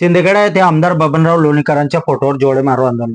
शिंदेगडा येथे आमदार बबनराव लोणीकरांच्या फोटोवर जोडे मारो आंदोलन.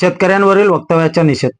शेतकऱ्यांवरील वक्तव्याचा निषेध.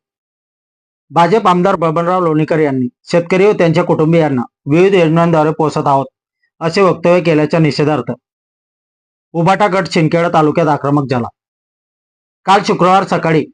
भाजप आमदार बबनराव लोणीकर यांनी शेतकरी व त्यांच्या कुटुंबियांना विविध योजनांद्वारे पोसत आहोत असे वक्तव्य केल्याच्या निषेधार्थ. उभाटा गट शिंदखेडा तालुक्यात आक्रमक झाला. काल शुक्रवार सकाळी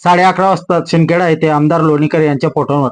साडे अकरा वाजता शिंदखेडा येथे आमदार लोणीकर यांच्या फोटोवर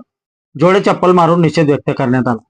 जोडे चप्पल मारून निषेध व्यक्त करण्यात आला.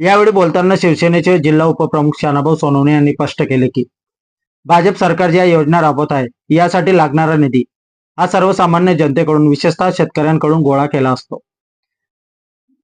यावेळी बोलताना शिवसेनेचे जिल्हा उपप्रमुख शानाभाऊ सोनवणे यांनी स्पष्ट केले की भाजप सरकार ज्या योजना राबवत आहे यासाठी लागणारा निधी हा सर्वसामान्य जनतेकडून विशेषतः शेतकऱ्यांकडून गोळा केला असतो.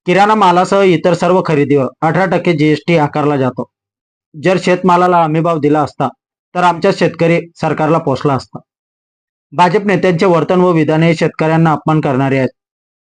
किराणा मालासह इतर सर्व खरेदीवर अठरा टक्के जीएसटी आकारला जातो. जर शेतमालाला हमीभाव दिला असता तर आमच्या शेतकरी सरकारला पोचला असता. भाजप नेत्यांचे वर्तन व विधाने हे शेतकऱ्यांना अपमान करणारे आहेत.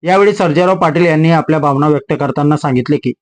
यावेळी सर्जेराव पाटील यांनी आपल्या भावना व्यक्त करताना सांगितले की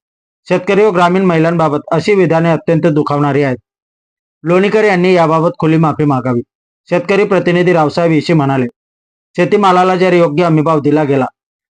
शेतकरी व ग्रामीण महिलांबाबत अशी विधाने अत्यंत दुखावणारी आहेत. लोणीकर यांनी याबाबत खुली माफी मागावी. शेतकरी प्रतिनिधी रावसाहेब इशी म्हणाले शेतीमालाला जर योग्य हमीभाव दिला गेला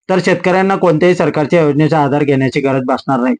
तर शेतकऱ्यांना कोणत्याही सरकारच्या योजनेचा आधार घेण्याची गरज भासणार नाही.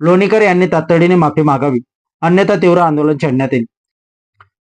लोणीकर यांनी तातडीने माफी मागावी अन्यथा तीव्र आंदोलन छेडण्यात येईल.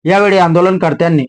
यावेळी आंदोलनकर्त्यांनी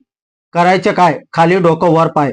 करायचे काय? खाली डोकं वर पाय.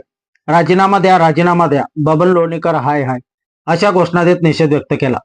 राजीनामा द्या राजीनामा द्या. बबन लोणीकर हाय हाय. अशा घोषणा देत निषेध व्यक्त केला.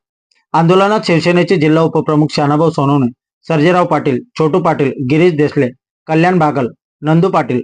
आंदोलनात शिवसेनेचे जिल्हा उपप्रमुख शानाभाऊ सोनवणे सर्जेराव पाटील छोटू पाटील गिरीश देसले कल्याण बागल नंदू पाटील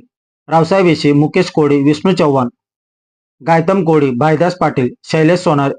रावसाहेब विशी मुकेश कोडी विष्णू चव्हाण गायतम कोडी भाईदास पाटील शैलेश सोनार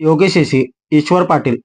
योगेश येशी ईश्वर पाटील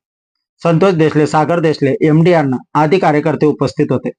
संतोष देसले सागर देसले एम डी अण्णा आदी कार्यकर्ते उपस्थित होते.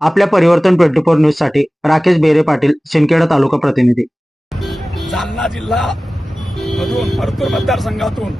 आपल्या परिवर्तन ट्वेंटी फोर न्यूजसाठी राकेश बेरे पाटील शिंदखेडा तालुका प्रतिनिधी. जालना जिल्हा मधून परतूर मतदारसंघातून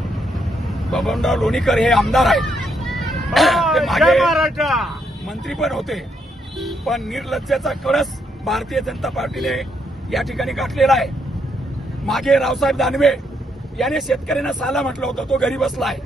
बबनराव लोणीकर हे आमदार आहेत. मागे. मंत्री पण होते. पण निर्लज्जाचा कळस भारतीय जनता पार्टीने या ठिकाणी गाठलेला आहे. मागे रावसाहेब दानवे याने शेतकऱ्यांना साला म्हटलं होतं तो घरी बसलाय.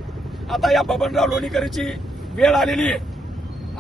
आता या बबनराव लोणीकरची वेळ आलेली आहे.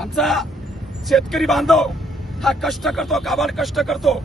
आमचा शेतकरी बांधव हा कष्ट करतो काबाड कष्ट करतो.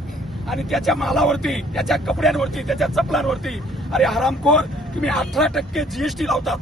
आणि त्याच्या मालावरती त्याच्या कपड्यांवरती त्याच्या चपलांवरती अरे हरामखोर तुम्ही अठरा टक्के जीएसटी लावतात.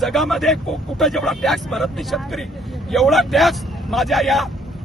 जगामध्ये को- कुठं जेवढा टॅक्स भरत नाही शेतकरी एवढा टॅक्स माझ्या या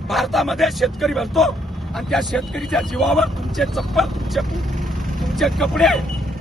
भारतामध्ये शेतकरी भरतो. आणि त्या शेतकरीच्या जीवावर तुमचे चप्पल तुमचे तुमचे कपडे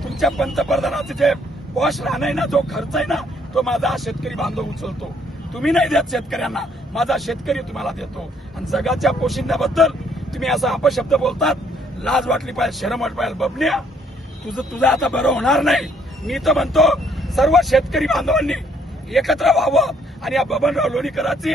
तुमच्या पंतप्रधानाचे जे वॉश राहणं आहे ना जो खर्च आहे ना तो माझा शेतकरी बांधव उचलतो. तुम्ही नाही देत शेतकऱ्यांना माझा शेतकरी तुम्हाला देतो. आणि जगाच्या पोशिंद्याबद्दल तुम्ही असा अपशब्द बोलतात लाज वाटली पाहिजे शरम वाटली पाहिजे बबन्या. तुझं तुझं आता बरं होणार नाही. मी तर म्हणतो सर्व शेतकरी बांधवांनी एकत्र व्हावं आणि या बबनराव लोणीकरांची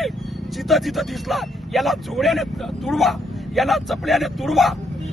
जिथं जिथं दिसला याला जोड्याने तुडवा याला चपल्याने तुडवा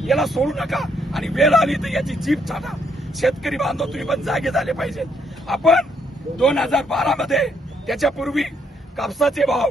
याला सोडू नका आणि वेळ आली तर याची जीप छाटा. शेतकरी बांधव तुम्ही पण जागे झाले पाहिजेत. आपण दोन हजार बारा मध्ये त्याच्यापूर्वी कापसाचे भाव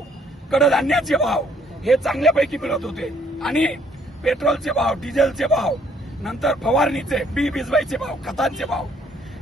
कडधान्याचे भाव हे चांगल्यापैकी मिळत होते. आणि पेट्रोलचे भाव डिझेलचे भाव नंतर फवारणीचे बी भिजवायचे भाव खतांचे भाव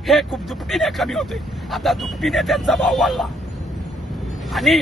हे खूप दुपटीने कमी होते आता दुपटीने त्यांचा भाव वाढला. आणि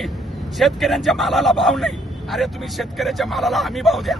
शेतकऱ्यांच्या मालाला भाव नाही. अरे तुम्ही शेतकऱ्याच्या मालाला हमी भाव द्या.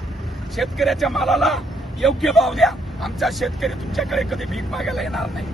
शेतकऱ्याच्या मालाला योग्य भाव द्या. आमचा शेतकरी तुमच्याकडे कधी भीक मागायला येणार नाही.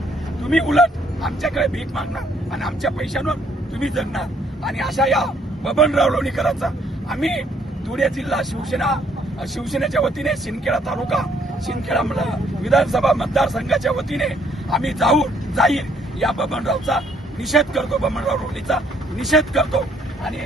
तुम्ही उलट आमच्याकडे भीक मागणार आणि आमच्या पैशांवर तुम्ही जगणार. आणि अशा या बबनराव लोणीकरांचा आम्ही धुळे जिल्हा शिवसेना शिवसेनेच्या वतीने सिंदखेडा तालुका सिंदखेडा विधानसभा मतदारसंघाच्या वतीने आम्ही जाऊ जाईल. या बबनरावचा निषेध करतो बबनराव रोडीचा निषेध करतो. आणि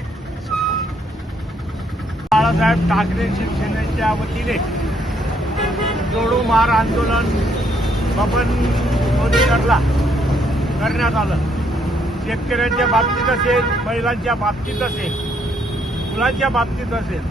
बाळासाहेब ठाकरे शिवसेनेच्या वतीने जोडो मार आंदोलन बबन मोदीकरला करण्यात आलं. शेतकऱ्यांच्या बाबतीत असेल महिलांच्या बाबतीत असेल मुलांच्या बाबतीत असेल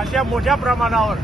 अशा मोठ्या प्रमाणावर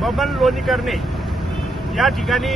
बबन लोणीकरने या ठिकाणी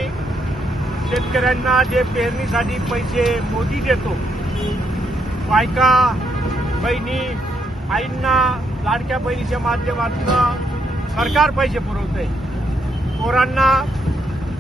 शेतकऱ्यांना जे पेरणीसाठी पैसे मोदी देतो बायका बहिणी आईंना लाडक्या बहिणीच्या माध्यमातून सरकार पैसे पुरवते पोरांना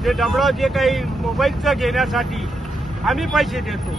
जे डबळं जे काही मोबाईलचं घेण्यासाठी आम्ही पैसे देतो.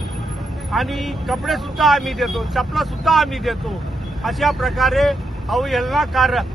आणि कपडे सुद्धा आम्ही देतो चपला सुद्धा आम्ही देतो. अशा प्रकारे अवहेलनाकारक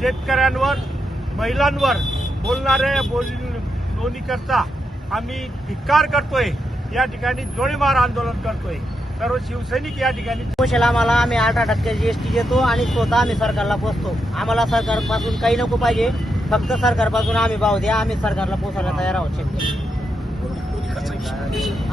शेतकऱ्यांवर महिलांवर बोलणारे बोल नोंदीकरता आम्ही धिक्कार करतोय या ठिकाणी जोडीमार आंदोलन करतोय. सर्व शिवसैनिक या ठिकाणी पोषेला आम्हाला आम्ही अठरा टक्के जीएसटी देतो आणि स्वतः आम्ही सरकारला पोचतो. आम्हाला सरकारपासून काही नको पाहिजे. फक्त सरकारपासून आम्ही भाव द्या. आम्ही सरकारला पोचायला तयार आहोत. शेतकरी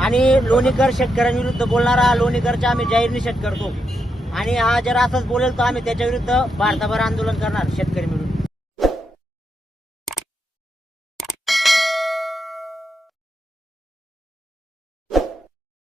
आणि लोणीकर शेतकऱ्यांविरुद्ध बोलणारा लोणीकरचा आम्ही जाहीर निषेध करतो. आणि हा जर असंच बोलेल तर आम्ही त्याच्या विरुद्ध भारताभर आंदोलन करणार शेतकरी मिळून